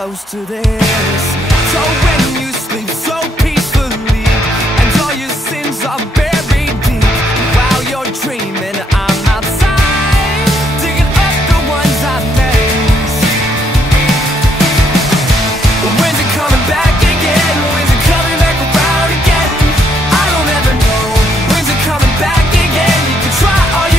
close to this. So when you